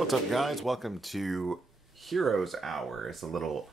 What's up, guys? Welcome to Hero's Hour. It's a little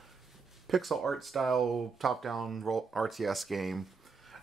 pixel art style top down RTS game.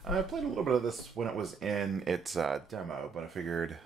I played a little bit of this when it was in its uh, demo, but I figured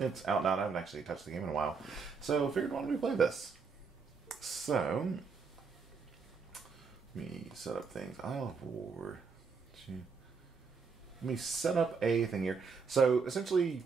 it's out now. I haven't actually touched the game in a while. So I figured, why don't we play this? So, let me set up things. Isle of War. Let me set up a thing here. So essentially,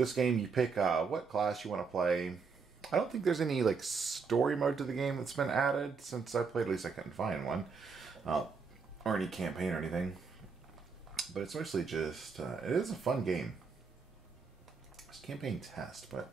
this game you pick uh, what class you want to play. I don't think there's any like story mode to the game that's been added since I played. At least I couldn't find one, uh, or any campaign or anything. But it's mostly just uh, it is a fun game. It's campaign test, but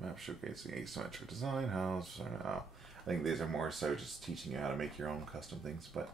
map showcasing asymmetric design house. Uh, I think these are more so just teaching you how to make your own custom things. But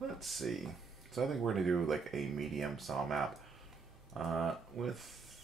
let's see. So I think we're gonna do like a medium saw map. Uh, with,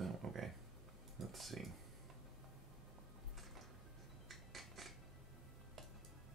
oh, okay, let's see.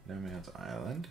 No Man's Island.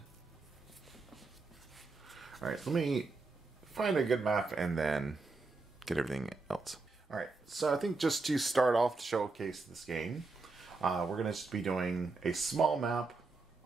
All right, let me find a good map and then get everything else. All right, so I think just to start off to showcase this game, uh, we're going to be doing a small map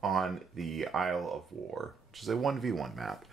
on the Isle of War, which is a 1v1 map.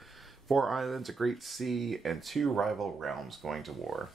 Four islands, a great sea, and two rival realms going to war.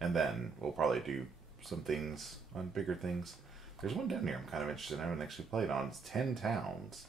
And then we'll probably do some things on bigger things. There's one down here I'm kind of interested in. I haven't actually played on. It's 10 towns.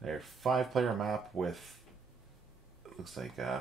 They're five player map with, it looks like uh,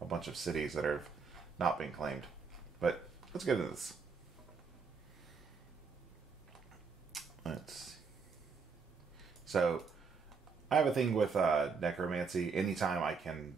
a bunch of cities that are not being claimed. But let's get into this. Let's see. So I have a thing with uh, necromancy. Anytime I can,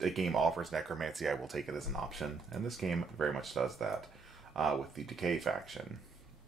a game offers necromancy, I will take it as an option, and this game very much does that uh, with the Decay faction.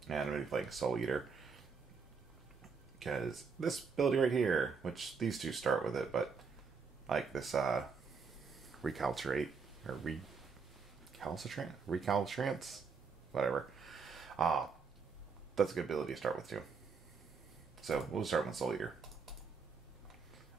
And I'm going to be playing Soul Eater because this ability right here, which these two start with it, but like this uh, or recalcitrant, recalcitrance, whatever. Uh, that's a good ability to start with too. So we'll start with Soul Eater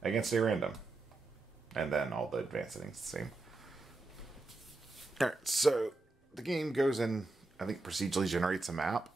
against a random. And then all the advanced settings the same. Alright, so the game goes in, I think procedurally generates a map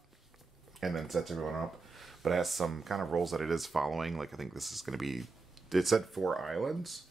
and then sets everyone up. But has some kind of rules that it is following. Like I think this is going to be, it said four islands.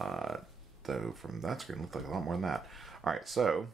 Uh, though from that screen, looked like a lot more than that. Alright, so.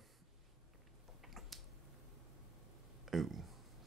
Ooh,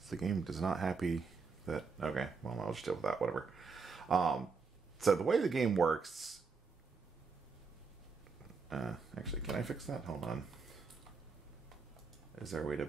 the game does not happy that. Okay, well, I'll just deal with that, whatever. Um, so the way the game works. Uh, actually, can I fix that? Hold on. Is there a way to.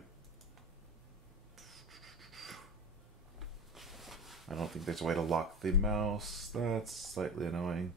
I don't think there's a way to lock the mouse. That's slightly annoying.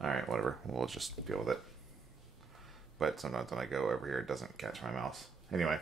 Alright, whatever. We'll just deal with it. But sometimes when I go over here, it doesn't catch my mouse. Anyway,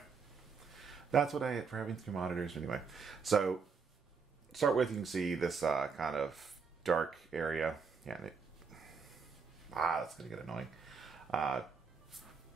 that's what I had for having three monitors. Anyway, so start with, you can see this uh, kind of dark area. Yeah, ah, that's gonna get annoying. Uh,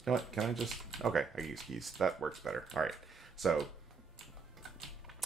you know what? Can I just? Okay, I use keys. That works better. All right. So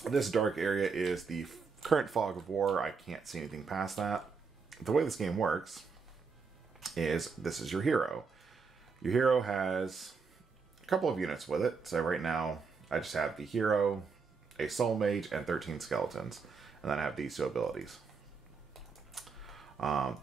this dark area is the current fog of war. I can't see anything past that. The way this game works is this is your hero. Your hero has a couple of units with it. So right now I just have the hero, a soul mage, and 13 skeletons and then I have these two abilities. Um,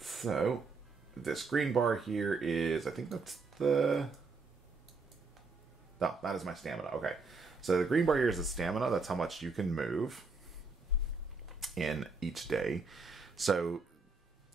so this green bar here is, I think that's the, no, that is my stamina. Okay. So the green bar here is the stamina. That's how much you can move in each day. So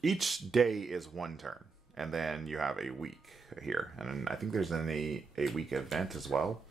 each day is one turn, and then you have a week here. And I think there's an, a, a week event as well.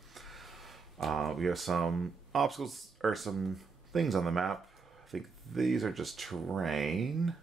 Uh, we have some obstacles or some things on the map. I think these are just terrain.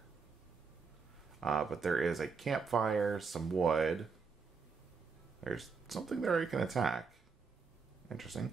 Uh, but there is a campfire, some wood. There's something there you can attack. Interesting.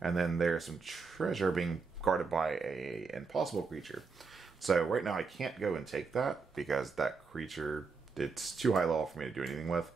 And then there's some treasure being guarded by a impossible creature. So right now I can't go and take that because that creature, it's too high level for me to do anything with.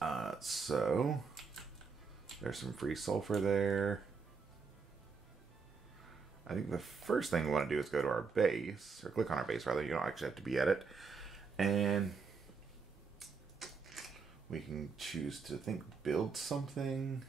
Uh, so there's some free sulfur there. I think the first thing we want to do is go to our base, or click on our base rather. You don't actually have to be at it. And we can choose to think build something.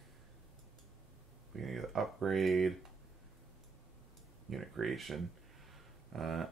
We can either upgrade, unit creation. Uh,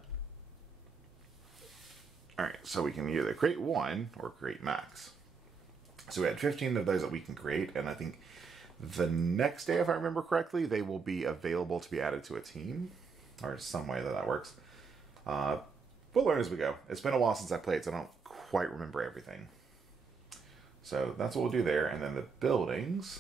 all right, so we can either create one or create max. So we had 15 of those that we can create, and I think the next day, if I remember correctly, they will be available to be added to a team, or some way that that works. Uh, we'll learn as we go. It's been a while since I played, so I don't quite remember everything. So that's what we'll do there. And then the buildings,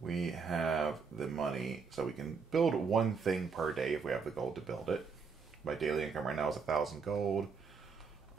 we have the money. So we can build one thing per day if we have the gold to build it. My daily income right now is a thousand gold.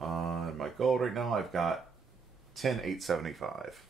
On uh, my gold right now, I've got 10,875.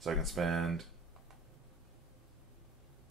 So I can spend.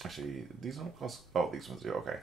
Actually, these don't cost. Oh, these ones do. Okay.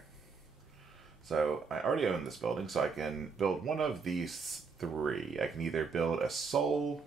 So I already own this building, so I can build one of these three. I can either build a soul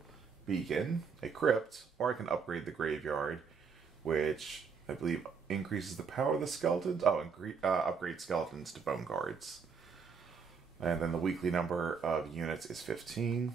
beacon, a crypt, or I can upgrade the graveyard, which I believe increases the power of the skeletons. Oh, and uh, upgrade skeletons to bone guards. And then the weekly number of units is 15.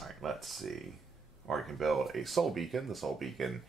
All right, let's see. Or you can build a soul beacon. The soul beacon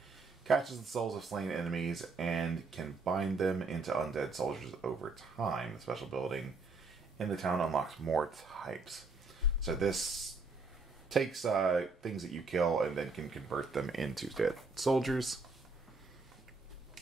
catches the souls of slain enemies and can bind them into undead soldiers over time. The special building in the town unlocks more types. So this takes uh, things that you kill and then can convert them into dead soldiers.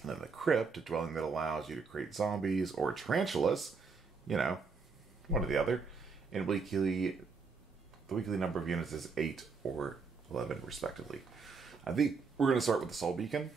And then the crypt, a dwelling that allows you to create zombies or tarantulas, you know, one or the other. And weekly, the weekly number of units is eight or 11 respectively. I think we're going to start with the Soul Beacon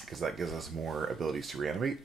because that gives us more abilities to reanimate.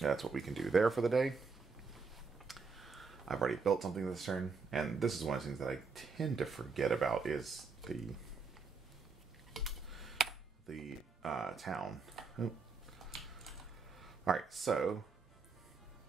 That's what we can do there for the day. I've already built something this turn, and this is one of the things that I tend to forget about is the the uh, town. Oh. All right, so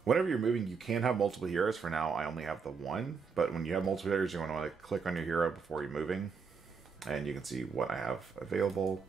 whenever you're moving, you can have multiple heroes. For now, I only have the one, but when you have multiple heroes, you want to click on your hero before you're moving and you can see what I have available.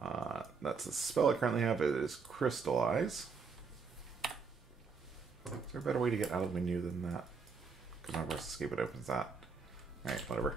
Uh, that's the spell I currently have. It is Crystallize. Is there a better way to get out of the menu than that? Because my burst escape it opens that. Alright, whatever.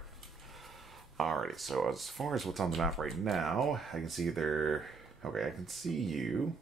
Alrighty, so as far as what's on the map right now, I can see there... Okay, I can see you.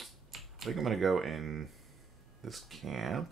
I think I'm going to go in this camp.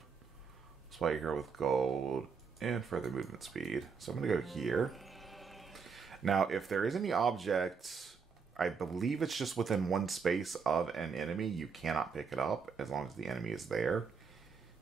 That's why you're here with gold and further movement speed. So I'm going to go here. Now, if there is any object, I believe it's just within one space of an enemy, you cannot pick it up as long as the enemy is there.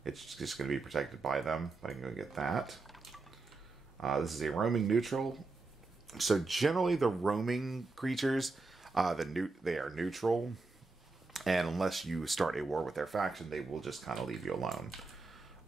It's just going to be protected by them. I can go get that. Uh, this is a roaming neutral. So generally the roaming creatures, uh, the new they are neutral. And unless you start a war with their faction, they will just kind of leave you alone.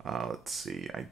Uh, let's see. I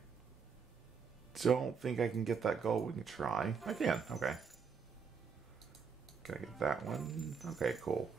don't think I can get that goal. We can try. I can. Okay. Can I get that one? Okay, cool.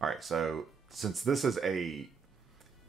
All right, so since this is a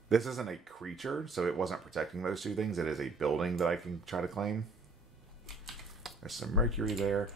this isn't a creature, so it wasn't protecting those two things. It is a building that I can try to claim. There's some mercury there.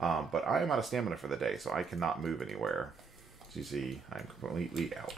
Um, but I am out of stamina for the day, so I cannot move anywhere. As you see, I'm completely out.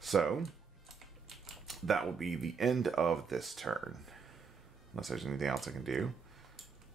So, that will be the end of this turn. Unless there's anything else I can do.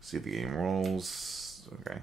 See the game rules. Okay.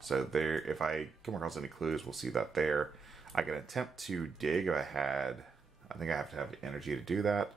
So there, if I come across any clues, we'll see that there. I can attempt to dig if I had, I think I have to have energy to do that.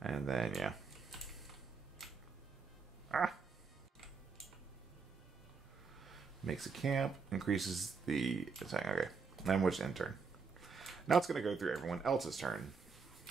And then, yeah. Ah! Makes a camp, increases the. Okay, then which end turn. Now it's going to go through everyone else's turn.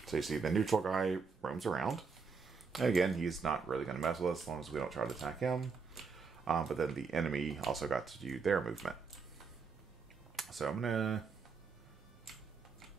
So you see the neutral guy roams around. Again, he's not really going to mess with us as long as we don't try to attack him. Um, but then the enemy also got to do their movement. So I'm going to...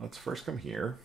Let's first come here.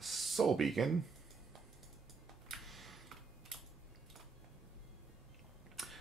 Soul Beacon.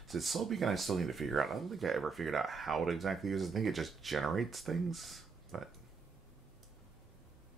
So Soul Beacon I still need to figure out. I don't think I ever figured out how to exactly use it. I think it just generates things. But,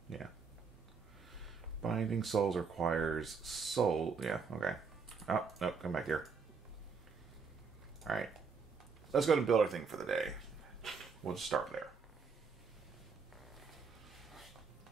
yeah. Binding souls requires soul. Yeah, okay. Oh, no, come back here. Alright. let's go to build our thing for the day. We'll just start there.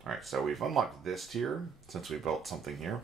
Alright, so we've unlocked this tier since we built something here.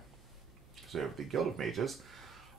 So we have the Guild of Mages.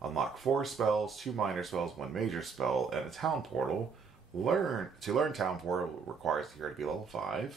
Unlock four spells, two minor spells, one major spell, and a town portal. Learn to learn town portal requires the hero to be level five.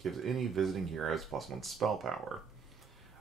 Gives any visiting heroes plus one spell power.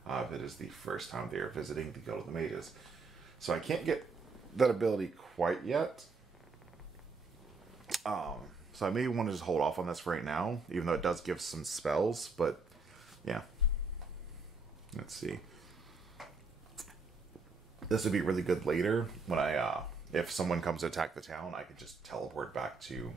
Uh, if it is the first time they are visiting the Guild of the Mages. So I can't get that ability quite yet. Um, so I may want to just hold off on this right now, even though it does give some spells. But yeah, let's see. This would be really good later when I, uh, if someone comes to attack the town, I could just teleport back to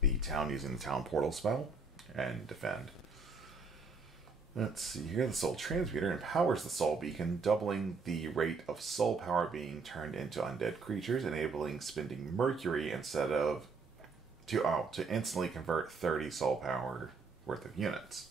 the town using the town portal spell and defend. Let's see here. The Soul Transmuter empowers the Soul Beacon, doubling the rate of soul power being turned into undead creatures, enabling spending Mercury instead of to oh, to instantly convert 30 soul power worth of units.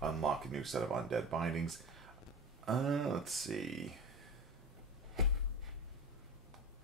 Unlock a new set of undead bindings. Uh, let's see.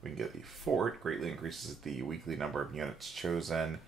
We can get the fort. Greatly increases the weekly number of units chosen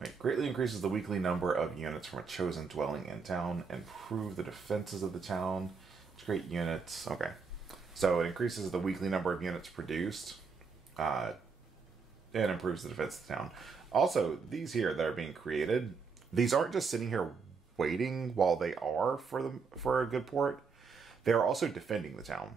Right. Greatly increases the weekly number of units from a chosen dwelling in town. Improve the defenses of the town. Great units. Okay. So it increases the weekly number of units produced. Uh, and improves the defense of the town. Also, these here that are being created, these aren't just sitting here waiting while they are for them for a good port. They are also defending the town.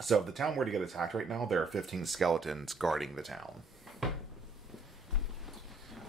So if the town were to get attacked right now, there are 15 skeletons guarding the town.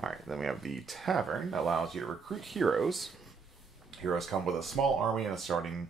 Alright, then we have the Tavern that allows you to recruit heroes. Heroes come with a small army and a starting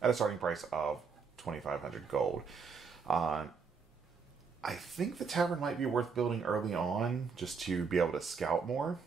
at a starting price of 2500 gold. Uh, I think the tavern might be worth building early on just to be able to scout more.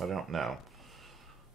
I don't know.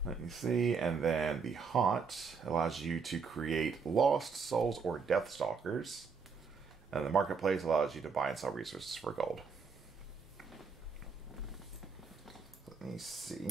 Let me see. And then the Haunt allows you to create lost souls or death stalkers. And the marketplace allows you to buy and sell resources for gold. Let me see.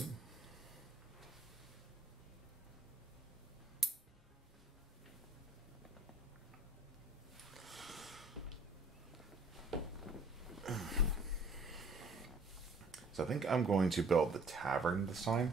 So I think I'm going to build the tavern this time.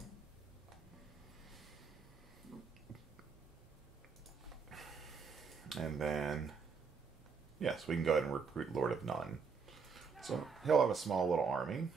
And then, yes, we can go ahead and recruit Lord of None. So he'll have a small little army.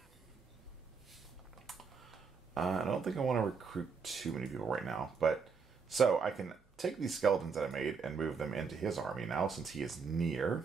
Uh, I don't think I want to recruit too many people right now, but so I can take these skeletons that I made and move them into his army now since he is near.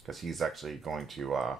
Because he's actually going to, uh,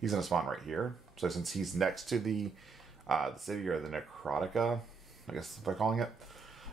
he's going to spawn right here. So since he's next to the, uh, the city or the Necrotica, I guess if I'm calling it,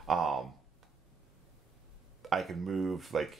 um, I can move like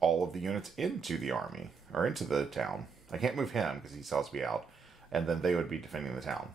all of the units into the army or into the town. I can't move him because he sells me out, and then they would be defending the town.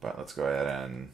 But let's go ahead and...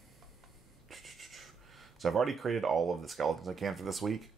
So I've already created all of the skeletons I can for this week.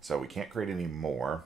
So we can't create any more.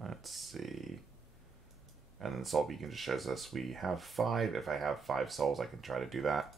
Let's see. And then the soul beacon just shows us we have five. If I have five souls, I can try to do that.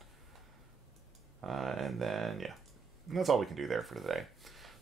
Uh, and then, yeah. And that's all we can do there for today.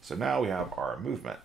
So now we have our movement.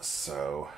So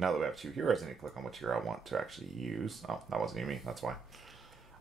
now that we have two heroes, I need to click on which hero I want to actually use. Oh, that wasn't even me. That's why.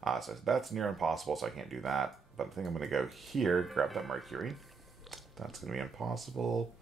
Uh, so that's near impossible, so I can't do that. But I think I'm going to go here, grab that Mercury. That's going to be impossible.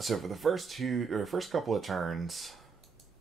So for the first two, or first couple of turns,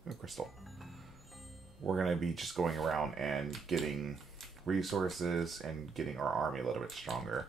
oh, Crystal, we're going to be just going around and getting resources and getting our army a little bit stronger.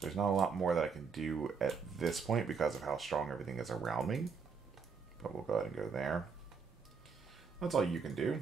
There's not a lot more that I can do at this point because of how strong everything is around me. But we'll go ahead and go there. That's all you can do.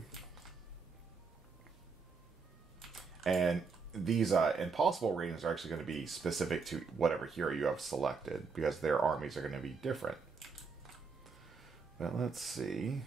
And these uh, impossible ratings are actually going to be specific to whatever hero you have selected because their armies are going to be different. But let's see.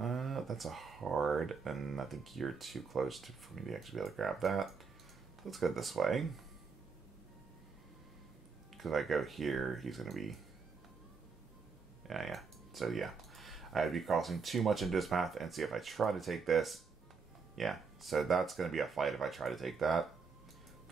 Uh, that's a hard, and I think you're too close to, for me to actually be able to grab that. Let's go this way. Because I go here, he's going to be yeah, yeah. So yeah, I'd be crossing too much into his path and see if I try to take this. Yeah, so that's going to be a fight if I try to take that.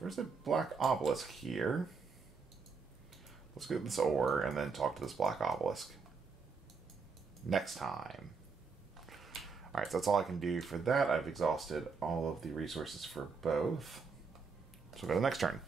there's a black obelisk here. Let's get this ore and then talk to this black obelisk. Next time. Alright, so that's all I can do for that. I've exhausted all of the resources for both. So we go to the next turn.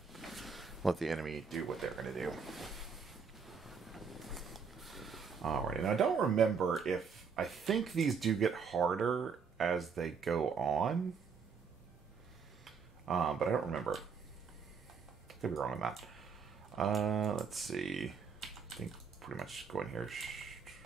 Let the enemy do what they're going to do. Alright, and I don't remember if... I think these do get harder as they go on. Um, but I don't remember. Could be wrong on that. Uh, let's see. I think pretty much go in here,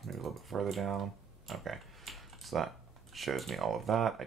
maybe a little bit further down. Okay, so that shows me all of that. I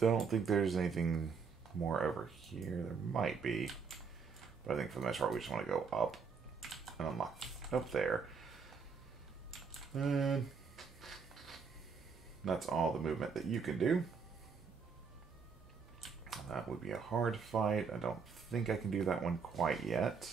don't think there's anything more over here. There might be, but I think for the most part we just want to go up and unlock up there. And that's all the movement that you can do. That would be a hard fight. I don't think I can do that one quite yet.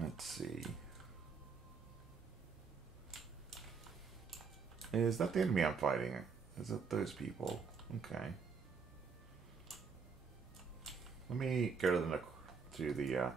Let's see. Is that the enemy I'm fighting? Is it those people? Okay. Let me go to the to the. Uh,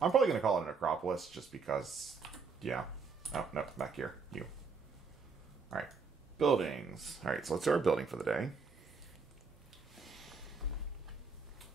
I'm probably going to call it an Acropolis just because. Yeah. Oh no, back here. You. All right. Buildings. All right. So let's do our building for the day.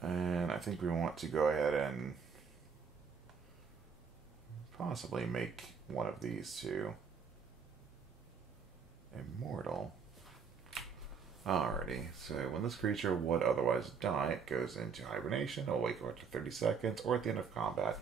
And I think we want to go ahead and possibly make one of these two immortal. Alrighty, so when this creature would otherwise die, it goes into hibernation, it'll wake up after 30 seconds, or at the end of combat.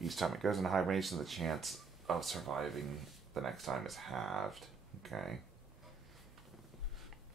Each time it goes into hibernation, the chance of surviving the next time is halved. Okay.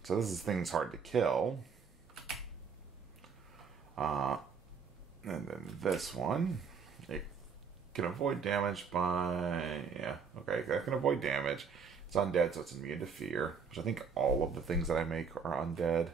So this is things hard to kill. Uh, and then this one, it can avoid damage by, yeah, okay, I can avoid damage. It's undead, so it's immune to fear, which I think all of the things that I make are undead.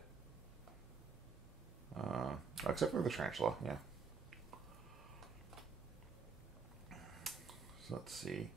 Uh, except for the tarantula, yeah. So let's see.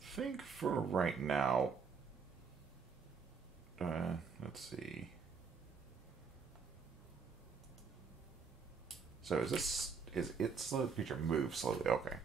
I think for right now, uh, let's see. So is this is it slow? The creature moves slowly. Okay.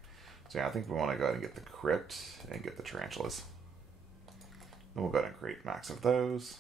So yeah, I think we want to go ahead and get the crypt and get the tarantulas. Then we'll go ahead and create max of those.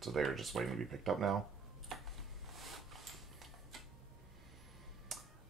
So they're just waiting to be picked up now.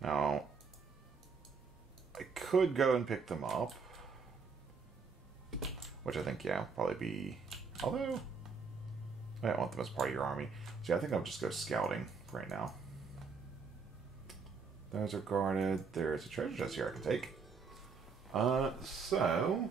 Now, I could go and pick them up. Which I think, yeah, probably be... Although, I don't want them as part of your army. So I think I'll just go scouting right now. Those are guarded. There's a treasure chest here I can take. Uh, so...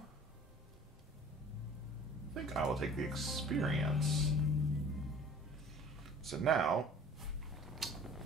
I think I will take the experience. So now,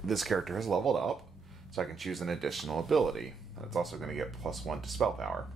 this character has leveled up, so I can choose an additional ability. It's also going to get plus one to spell power.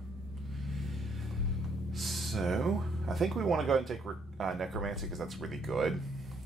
So, I think we want to go ahead and take uh, Necromancy because that's really good.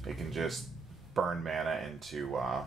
It can just burn mana into uh,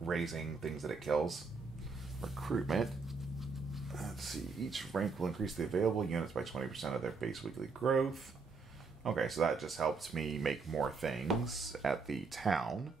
raising things that it kills. Recruitment. Let's see. Each rank will increase the available units by 20% of their base weekly growth. Okay, so that just helps me make more things at the town.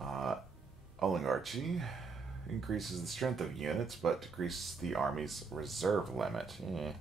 Uh, Oligarchy increases the strength of units, but decreases the army's reserve limit. Eh,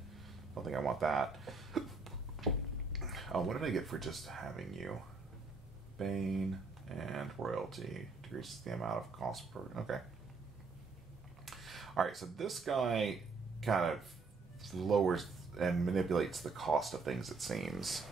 don't think I want that. Oh, what did I get for just having you? Bane and royalty decreases the amount of cost per. Okay. All right, so this guy kind of lowers and manipulates the cost of things. It seems.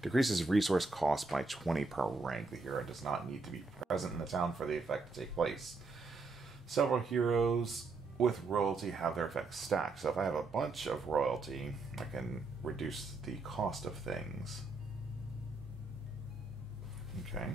Decreases resource cost by 20 per rank. The hero does not need to be present in the town for the effect to take place. Several heroes with royalty have their effects stacked. So if I have a bunch of royalty, I can reduce the cost of things. Okay.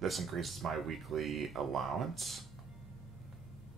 This increases my weekly allowance.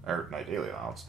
Or my daily allowance.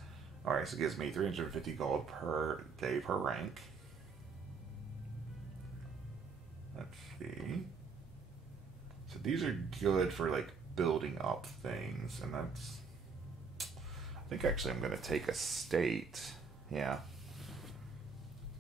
Alright, so it gives me 350 gold per day per rank. See. So these are good for like building up things, and that's. I think actually I'm going to take a state Yeah.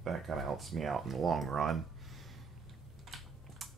That kind of helps me out in the long run.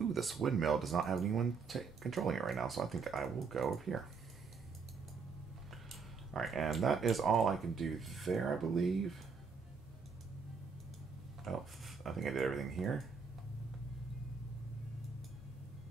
Ooh, this windmill does not have anyone controlling it right now, so I think I will go over here. Alright, and that is all I can do there, I believe. Oh, I think I did everything here.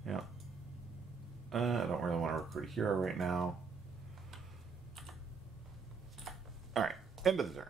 Yeah. Uh, I don't really want to recruit a hero right now. Alright, end of the turn.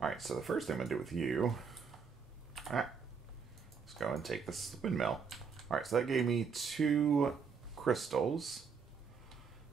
Alright, so the first thing I'm going to do with you... Alright, let's go and take this windmill. Alright, so that gave me two crystals.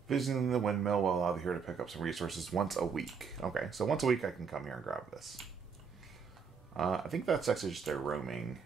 Visiting the windmill will allow the hero to pick up some resources once a week. Okay, so once a week I can come here and grab this. Uh, I think that's actually just a roaming.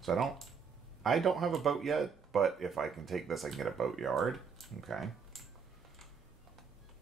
So I don't... I don't have a boat yet, but if I can take this, I can get a boat yard. Okay.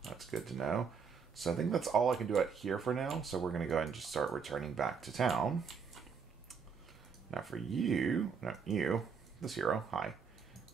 That's good to know. So I think that's all I can do out here for now. So we're going to go ahead and just start returning back to town. Now for you, no, you, this hero, hi,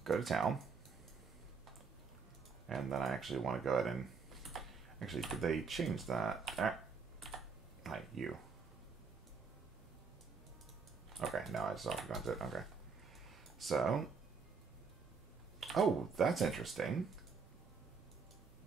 go to town. And then I actually want to go ahead and... Actually, did they change that? Ah. Hi, you. Okay, now I just off it. Okay. So... Oh, that's interesting.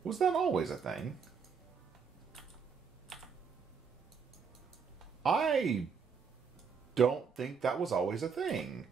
Was that always a thing? I don't think that was always a thing.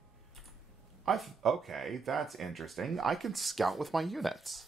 I okay, that's interesting. I can scout with my units.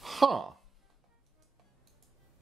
Huh.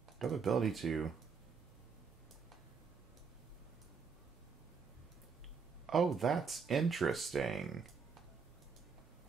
I have ability to... Oh, that's interesting.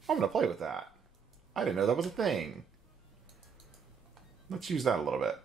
I'm going to play with that. I didn't know that was a thing. Let's use that a little bit.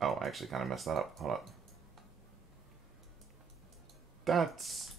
Oh, I actually kind of messed that up. Hold up. That's...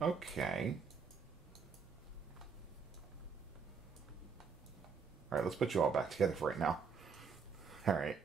Okay. Alright, let's put you all back together for right now. Alright.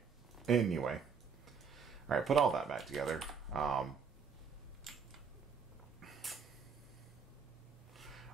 Anyway. Alright, put all that back together. Um,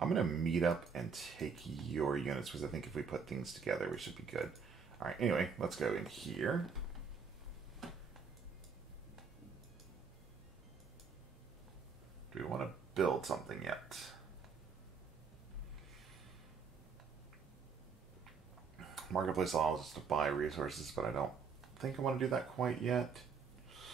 I'm going to meet up and take your units because I think if we put things together, we should be good. All right, anyway, let's go in here. Build something yet? Marketplace allows us to buy resources, but I don't think I want to do that quite yet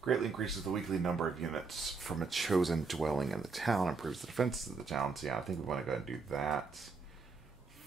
greatly increases the weekly number of units from a chosen dwelling in the town, improves the defenses of the town. So yeah, I think we want to go and do that.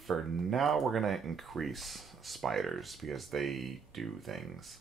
For now, we're going to increase spiders because they do things.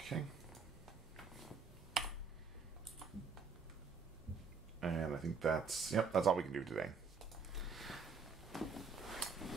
Okay. And I think that's, yep, that's all we can do today.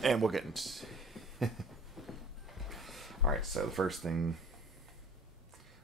And we'll get into... Alright, so the first thing...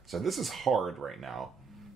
So this is hard right now.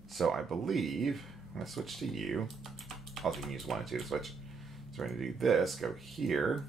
So I believe... I'm to switch to you. Also, you can use one and two to switch. So we're going to do this, go here.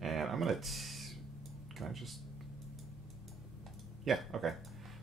And I'm going to... Can I just... Yeah, okay.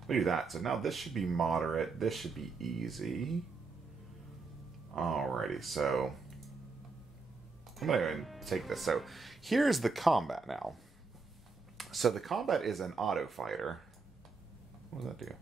We do that. So now this should be moderate. This should be easy. Alrighty, so... I'm going to take this. So here's the combat now. So the combat is an auto fighter. What does that do?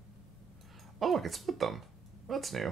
Oh, I can split them. That's new.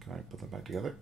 Can I put them back together?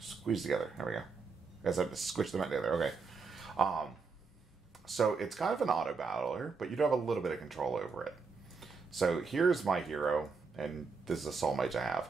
Squeeze together. There we go. I guess I have to squish them back together. Okay. Um, so it's kind of an auto battler, but you do have a little bit of control over it. So here's my hero, and this is a soul mage I have.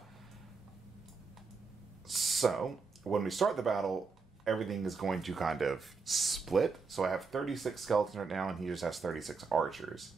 So when we start the battle, everything is going to kind of split. So I have 36 skeletons right now, and he just has 36 archers.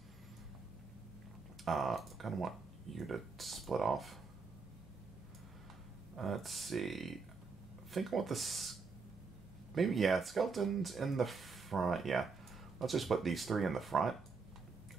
Uh, kind of want you to split off. Let's see. Think I want this. Maybe yeah, skeletons in the front. Yeah, let's just put these three in the front,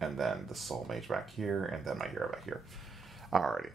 and then the soul mage back here, and then my hero back here. Alrighty.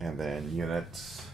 And then units.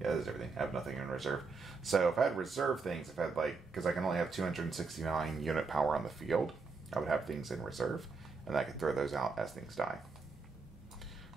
Yeah, there's everything. I have nothing in reserve. So if I had reserve things, if I had like, because I can only have 269 unit power on the field, I would have things in reserve, and I could throw those out as things die.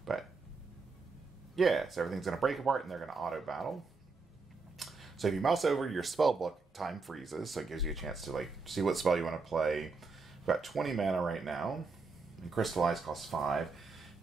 But yeah, so everything's going to break apart and they're going to auto battle. So if you mouse over your spell book, time freezes, so it gives you a chance to like see what spell you want to play. We've got 20 mana right now, and Crystallize costs 5.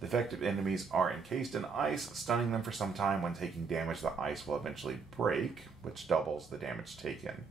The effective enemies are encased in ice, stunning them for some time. When taking damage, the ice will eventually break, which doubles the damage taken.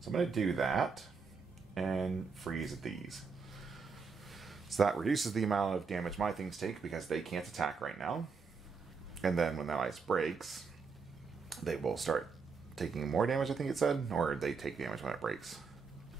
So I'm going to do that and freeze these. So that reduces the amount of damage my things take because they can't attack right now. And then when that ice breaks, they will start taking more damage, I think it said, or they take damage when it breaks.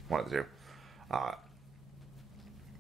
One of the two. Uh,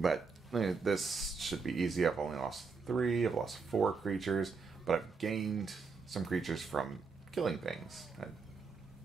but this should be easy. I've only lost three. I've lost four creatures, but I've gained some creatures from killing things. I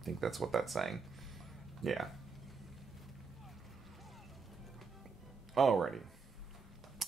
think that's what that's saying. Yeah. Alrighty.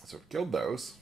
So I've killed those.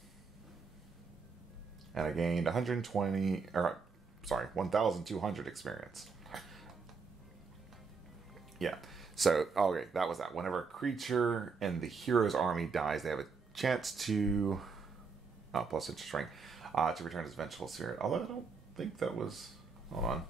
And I gained 120, or sorry, 1,200 experience. Yeah. So, okay, that was that. Whenever a creature in the hero's army dies, they have a chance to. Oh, plus it's strength. Uh, to return his vengeful spirit. Although I don't think that was. Hold on.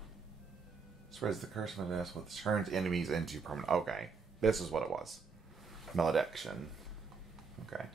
Spreads the curse of death with turns enemies into permanent. Okay. This is what it was. Malediction. Okay.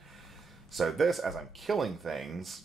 So this, as I'm killing things,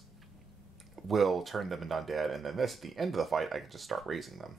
will turn them into undead, and then this, at the end of the fight, I can just start raising them.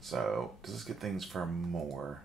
So, does this get things for more?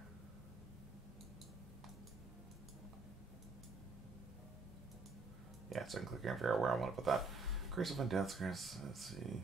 Yeah, so I can click here and figure out where I want to put that. Curse of Undeath, Curse, let's see.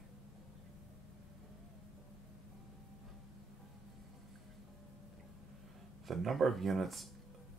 The number of units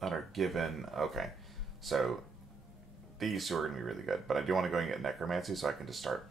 that are given, okay. So, these two are going to be really good, but I do want to go and get Necromancy so I can just start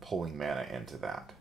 pulling mana into that.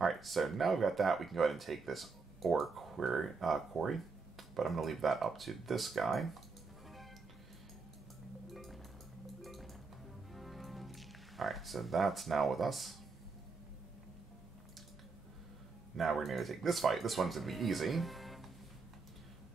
All right, so now we've got that, we can go ahead and take this ore query, uh, quarry, but I'm going to leave that up to this guy. All right, so that's now with us. Now we're going to take this fight. This one's going to be easy.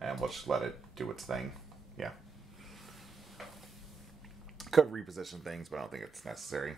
And we'll just let it do its thing. Yeah. Could reposition things, but I don't think it's necessary.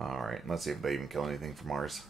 Alright, let's see if they even kill anything from ours.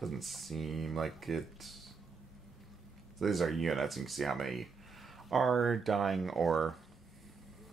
Doesn't seem like it. So these are units, and you can see how many are dying or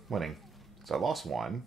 winning. So I lost one,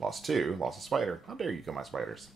lost two, lost a spider. How dare you kill my spiders?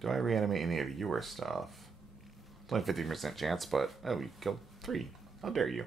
Do I reanimate any of your stuff? It's only 50% chance, but oh, you killed three. How dare you?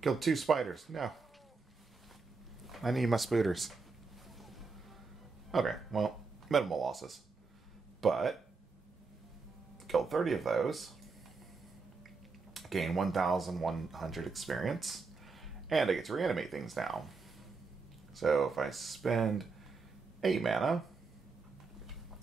Killed two spiders. No. I need my spooters. Okay, well, minimal losses. But, killed 30 of those. Gain 1,100 experience. And I get to reanimate things now. So if I spend 8 mana,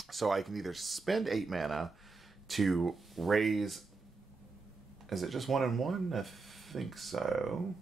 so I can either spend 8 mana to raise. Is it just 1 and 1? I think so.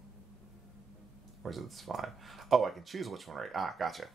Or is it five? Oh, I can choose which one, right? Ah, gotcha.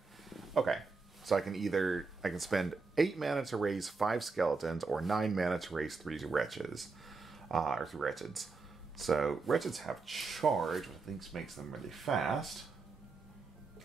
Okay. So I can either I can spend eight mana to raise five skeletons or nine mana to raise three wretches. Uh, or three wretches. So wretches have charge, which I think makes them really fast.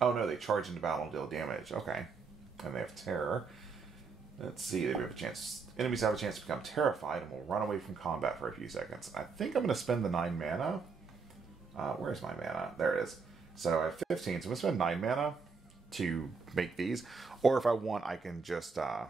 Oh no, they charge into battle and deal damage. Okay. And they have terror. Let's see, they have a chance. Enemies have a chance to become terrified and will run away from combat for a few seconds. I think I'm going to spend the 9 mana. Uh, where's my mana? There it is. So I have 15, so I'm going to spend 9 mana to make these. Or if I want, I can just... Uh,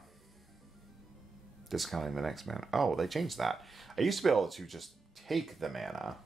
discounting the next mana. Oh, they changed that. I used to be able to just take the mana,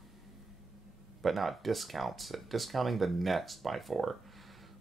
but now it discounts it. Discounting the next by 4.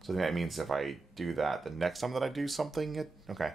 So that means if I do that, the next time that I do something, it... Okay.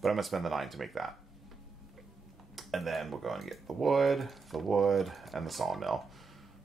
But I'm to spend the 9 to make that. And then we'll go and get the wood, the wood, and the sawmill.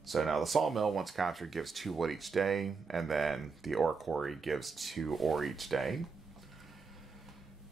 So now the sawmill, once captured, gives two wood each day, and then the ore quarry gives two ore each day.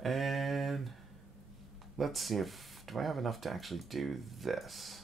And let's see if do I have enough to actually do this?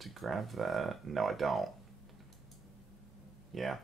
To grab that? No, I don't. Yeah.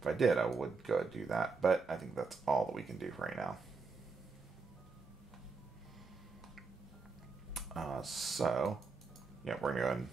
If I did, I would go do that, but I think that's all that we can do for right now. Uh, so, yeah, we're gonna go and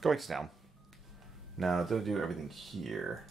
go right down. Now, they'll do everything here.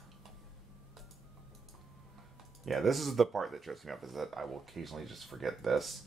Yeah, this is the part that trips me up, is that I will occasionally just forget this.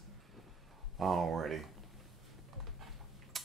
Alrighty.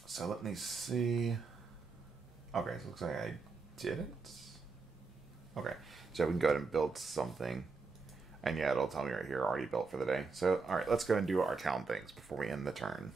So let me see. Okay, so it looks like I didn't. Okay, so we can go ahead and build something. And yeah, it'll tell me right here, already built for the day. So, alright, let's go and do our town things before we end the turn.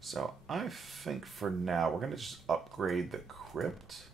So I think for now we're gonna just upgrade the crypt.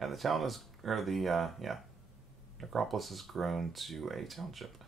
And the town is, or the, uh, yeah, Necropolis has grown to a township.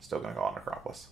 Still gonna go on Necropolis.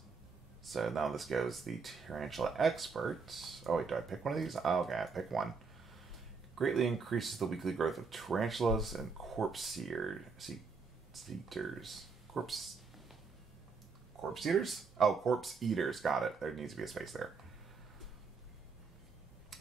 So now this goes the Tarantula Expert. Oh wait, do I pick one of these? Oh, okay, I pick one. Greatly increases the weekly growth of tarantulas and corpse seared. See, eaters. Corpse. Corpse eaters? Oh, corpse eaters. Got it. There needs to be a space there.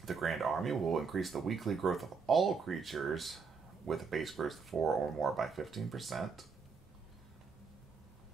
The Grand Army will increase the weekly growth of all creatures with a base growth 4 or more by 15%.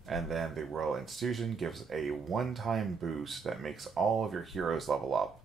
And then the Royal Institution gives a one time boost that makes all of your heroes level up.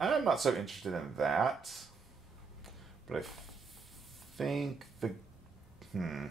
I'm not so interested in that. But I think the. Hmm.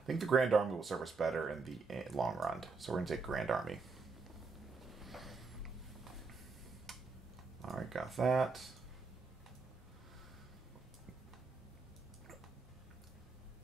I think the Grand Army will serve us better in the eh, long run. So we're going to take Grand Army. Alright, got that.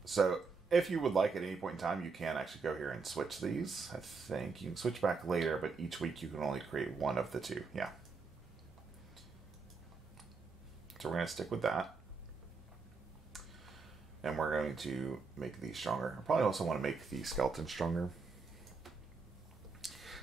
So if you would like at any point in time, you can actually go here and switch these. I think you can switch back later, but each week you can only create one of the two. Yeah. So we're going to stick with that. And we're going to make these stronger. I probably also want to make the skeleton stronger.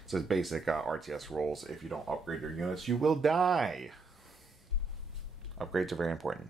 So it's basic uh, RTS rules. If you don't upgrade your units, you will die. Upgrades are very important.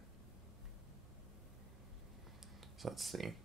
So let's see.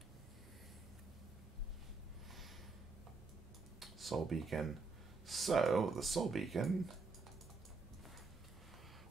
Soul Beacon. So, the Soul Beacon,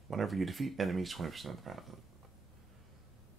whenever you defeat enemies, 20% of the power.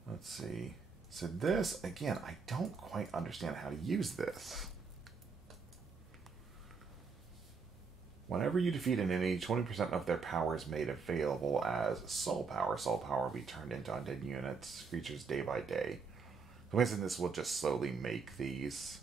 Let's see. So this, again, I don't quite understand how to use this. Whenever you defeat an enemy, 20% of their power is made available as soul power. Soul power will be turned into undead units, creatures day by day. I'm guessing this will just slowly make these.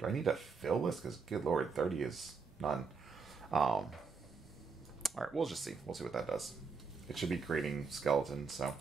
Do I need to fill this? Because, good lord, 30 is none. Um, Alright, we'll just see. We'll see what that does. It should be creating skeletons, so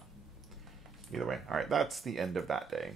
either way. All right, that's the end of that day.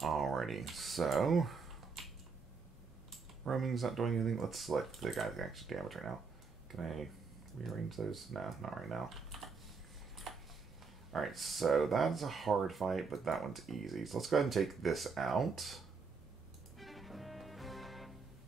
Alrighty, so roaming's not doing anything. Let's select the guy that actually damage right now. Can I rearrange those? No, not right now. Alright, so that's a hard fight, but that one's easy. So let's go ahead and take this out.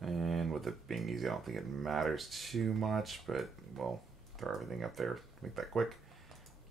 And with it being easy, I don't think it matters too much, but we'll throw everything up there, make that quick.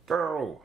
Go!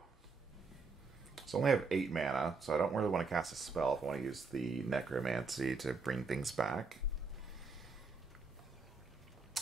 So I only have 8 mana, so I don't really want to cast a spell if I want to use the Necromancy to bring things back.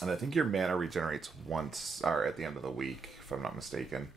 And I think your mana regenerates once, or at the end of the week, if I'm not mistaken.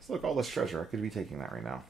So look, all this treasure, I could be taking that right now.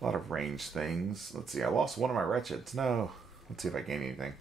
A lot of range things. Let's see, I lost one of my wretches. No. Let's see if I gain anything.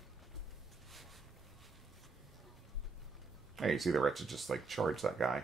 Hey, you see the wretched just like charge that guy.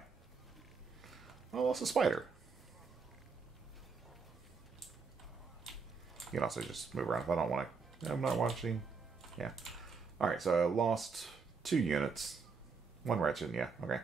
Oh, it's a spider. You can also just move around if I don't want to. I'm not watching. Yeah. Alright, so I lost two units. One wretched, yeah, okay.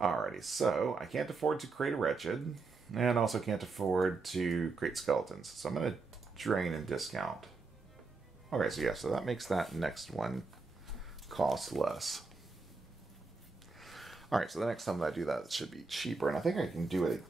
Alrighty, so I can't afford to create a wretched, and also can't afford to create skeletons. So I'm going to drain and discount. Okay, so yeah, so that makes that next one cost less. All right, so the next time that I do that, it should be cheaper, and I think I can do it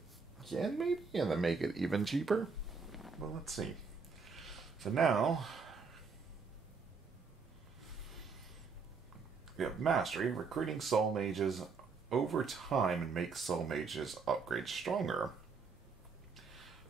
again, maybe, and then make it even cheaper. Well, let's see. So now we have mastery, recruiting soul mages over time and make soul mages upgrade stronger.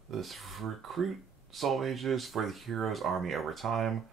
This recruit soul mages for the hero's army over time,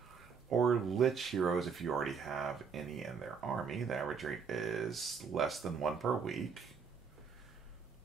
or lich heroes if you already have any in their army. The average rate is less than one per week.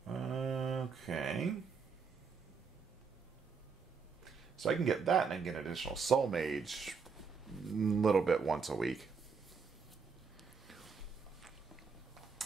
Okay. So I can get that and I can get an additional soul mage a little bit once a week.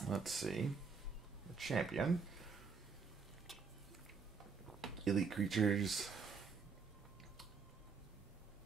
Let's see. Champion. Elite creatures.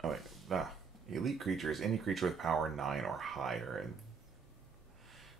Oh wait, ah. Elite creatures, any creature with power 9 or higher, and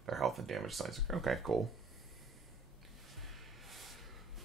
their health and damage size. Okay, cool.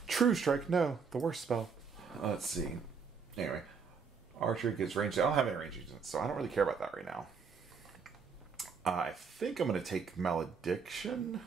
True Strike, no, the worst spell. let's see. Anyway, Archer gets range. I don't have any range agents, so I don't really care about that right now. Uh, I think I'm going to take Malediction.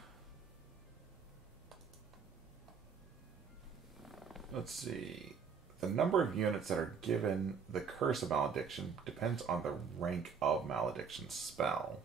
Let's see. The number of units that are given the Curse of Malediction depends on the rank of Malediction spell.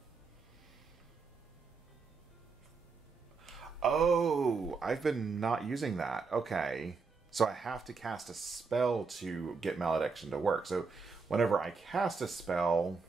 Oh, I've been not using that. Okay. So I have to cast a spell to get Malediction to work. So whenever I cast a spell.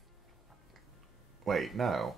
Wait, no.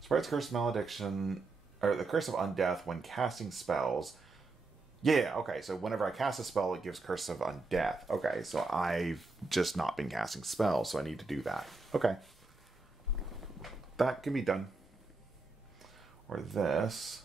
Spreads Curse Malediction, or the Curse of Undeath when casting spells yeah, okay. So whenever I cast a spell, it gives Curse of Undeath. Okay, so I've just not been casting spells, so I need to do that. Okay. That can be done. Or this.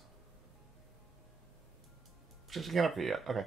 Just can't upgrade yet. Okay.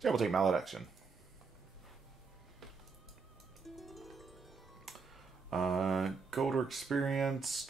So yeah, we'll take Malediction. Uh, gold or experience.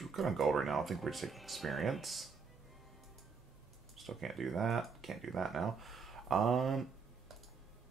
We're good on gold right now. I think we're just taking experience. Still can't do that. Can't do that now. Um,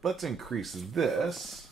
let's increase this.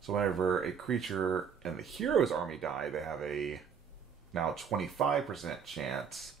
So whenever a creature in the hero's army die, they have a now 25% chance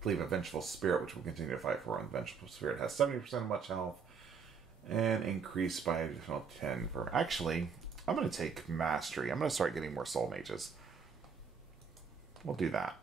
to leave a Vengeful Spirit, which we'll continue to fight for. And Vengeful Spirit has 70% much health and increase by additional 10 for... Actually, I'm going to take Mastery. I'm going to start getting more Soul Mages. We'll do that.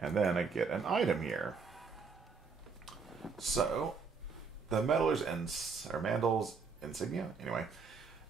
And then I get an item here. So, the Meddler's ins or Mandel's insignia. Anyway,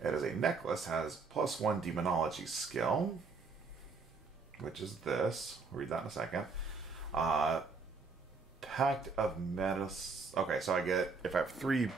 it is a necklace, has plus one demonology skill, which is this. I'll read that in a second. Uh, Pact of Metis. Okay, so I get if I have three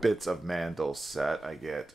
bits of Mandel set, I get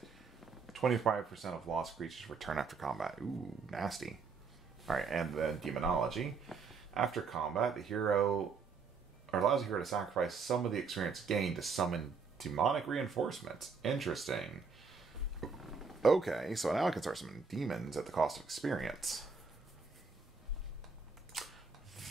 25% of lost creatures return after combat. Ooh, nasty. Alright, and then Demonology. After combat, the hero or allows the hero to sacrifice some of the experience gained to summon demonic reinforcements. Interesting. Okay, so now I can start summoning demons at the cost of experience.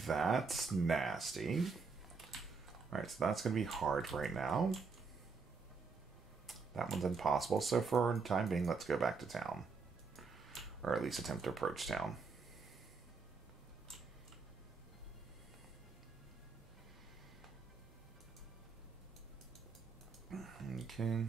That's nasty. Alright, so that's going to be hard right now. That one's impossible. So for time being, let's go back to town. Or at least attempt to approach town. Okay.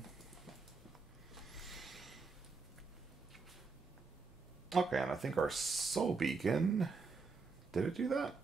Okay, and I think our soul beacon. Did it do that?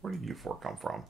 Where did you four come from?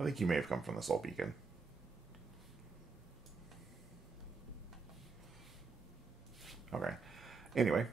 I think you may have come from the soul beacon. Okay. Anyway,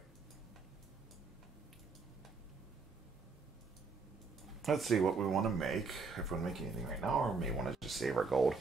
Let's see what we want to make. If we want to make anything right now, or we may want to just save our gold.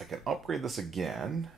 I can upgrade this again.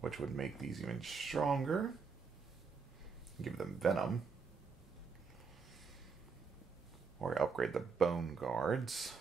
Which would make these even stronger. Give them venom. Or upgrade the bone guards.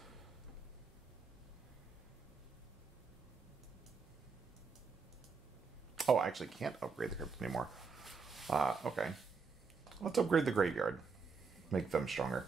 Oh, I actually can't upgrade the crypt anymore. Uh, okay. Let's upgrade the graveyard. Make them stronger.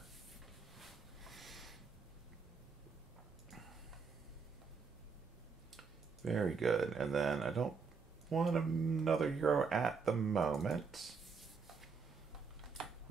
Very good. And then I don't want another hero at the moment.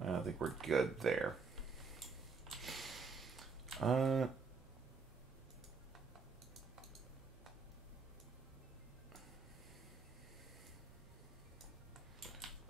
I think we're good there. Uh,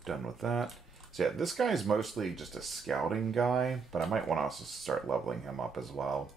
done with that. So yeah, this guy is mostly just a scouting guy, but I might want to also start leveling him up as well.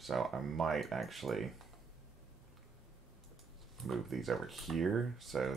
So I might actually move these over here. So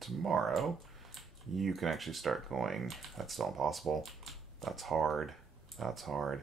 tomorrow you can actually start going. That's still impossible. That's hard. That's hard.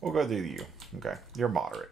We'll go do you. Okay, you're moderate.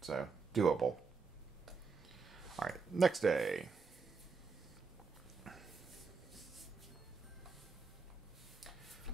So doable. All right, next day.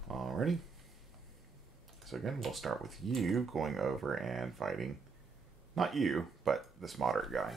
Alrighty. So again, we'll start with you going over and fighting, not you, but this moderate guy.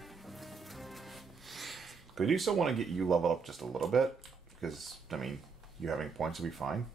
But I do still want to get you leveled up just a little bit, because, I mean, you having points will be fine.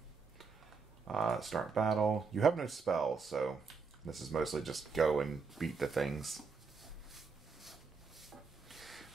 Uh, start battle. You have no spell, so this is mostly just go and beat the things.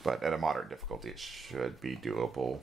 But at a moderate difficulty, it should be doable.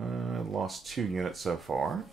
Uh, lost two units so far.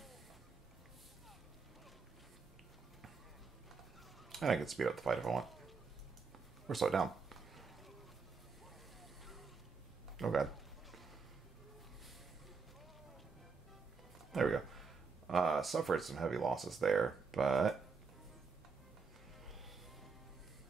And I can speed up the fight if I want. Or slow it down. Oh god. There we go. Uh, suffered some heavy losses there, but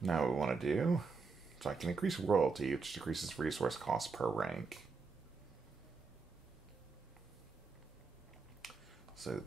now we want to do so I can increase royalty, which decreases resource cost per rank. So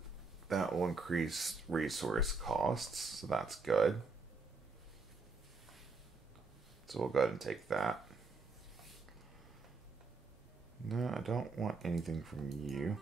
that will increase resource costs, so that's good. So we'll go ahead and take that. No, I don't want anything from you.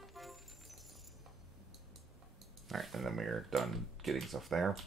Alright, and then we're done getting stuff there.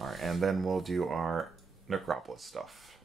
Alright, and then we'll do our Necropolis stuff.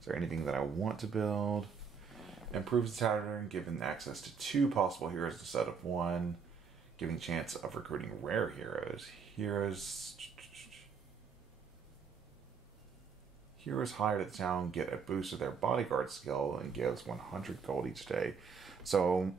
Is there anything that I want to build? Improves the Tavern, given access to two possible heroes instead of one. Giving chance of recruiting rare heroes. Heroes... Heroes hired at the town get a boost of their bodyguard skill and gives 100 gold each day. So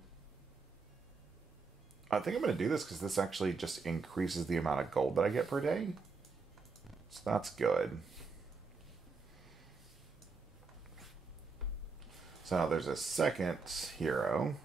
I think I'm going to do this because this actually just increases the amount of gold that I get per day. So that's good. So now there's a second hero.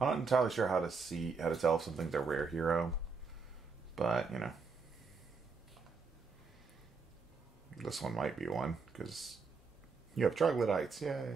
I'm not entirely sure how to see how to tell if something's a rare hero, but you know, this one might be one because you have troglodytes. Yay!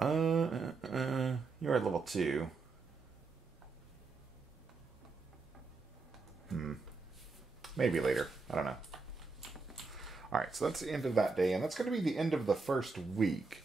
Uh, uh, uh, you're at level two. Hmm. Maybe later. I don't know. All right, so that's the end of that day, and that's going to be the end of the first week.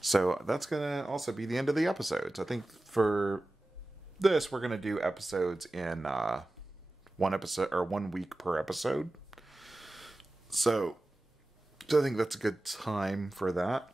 So that's going to also be the end of the episodes. I think for this, we're going to do episodes in uh, one episode or one week per episode. So, so I think that's a good time for that.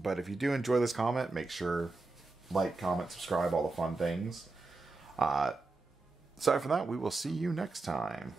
But if you do enjoy this comment, make sure like, comment, subscribe, all the fun things. Uh, aside from that, we will see you next time.